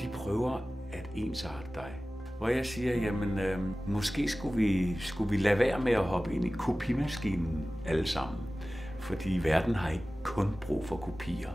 de prøver at ensarte dig. Hvor jeg siger, jamen øh, måske skulle vi, skulle vi lade være med at hoppe ind i kopimaskinen alle sammen. Fordi verden har ikke kun brug for kopier.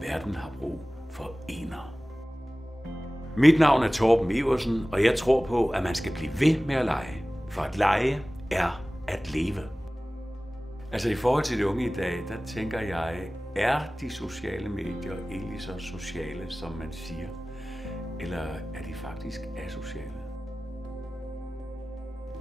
Verden har brug for ener. Mit navn er Torben Iversen, og jeg tror på, at man skal blive ved med at lege. For at lege er at leve. Altså i forhold til de unge i dag, der tænker jeg, er de sociale medier egentlig så sociale, som man siger? Eller er de faktisk asociale?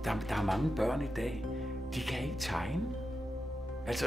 Der, der er mange børn i dag, de kan ikke tegne. Altså,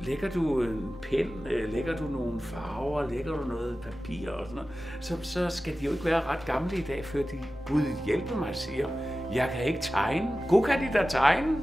lægger du en pen, øh, lægger du nogle farver, lægger du noget papir og sådan noget, så, så skal de jo ikke være ret gamle i dag, før de, Gud hjælpe mig, siger, jeg kan ikke tegne. Gud kan de da tegne.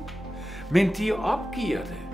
Men de opgiver det.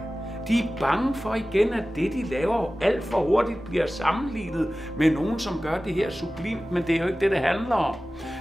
De er bange for igen, at det, de laver, alt for hurtigt bliver sammenlignet med nogen, som gør det her sublimt, men det er jo ikke det, det handler om.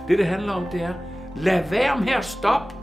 Det, det handler om, det er, lad være med at stoppe.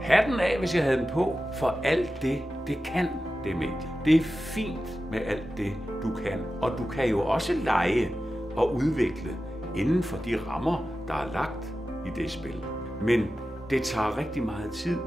Hatten af, hvis jeg havde den på, for alt det, det kan det med. Det er fint med alt det, du kan. Og du kan jo også lege og udvikle inden for de rammer, der er lagt i det spil. Men det tager rigtig meget tid,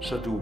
så du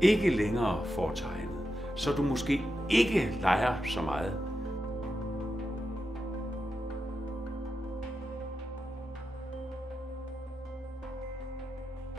ikke længere får tegnet. Så du måske ikke leger så meget.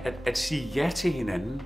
At, at sige ja til hinanden,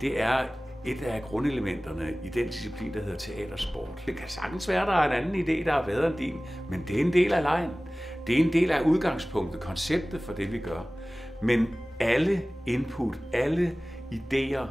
det er et af grundelementerne i den disciplin, der hedder teatersport. Det kan sagtens være, at der er en anden idé, der er bedre end din, men det er en del af lejen. Det er en del af udgangspunktet, konceptet for det, vi gør. Men alle input, alle idéer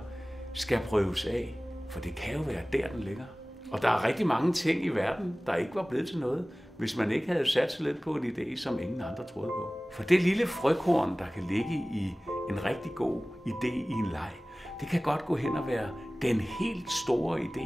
skal prøves af, for det kan jo være der, den ligger. Og der er rigtig mange ting i verden, der ikke var blevet til noget, hvis man ikke havde sat sig lidt på en idé, som ingen andre troede på. For det lille frøkorn, der kan ligge i en rigtig god idé i en leg, det kan godt gå hen og være den helt store idé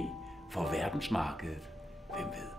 for verdensmarkedet. Hvem ved?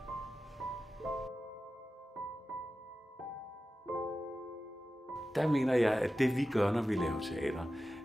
Der mener jeg, at det vi gør, når vi laver teater,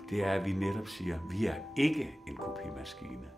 det er, at vi netop siger, at vi er ikke en kopimaskine.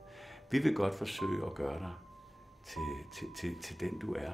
Vi vil godt forsøge at gøre dig til, til, til, til den, du er.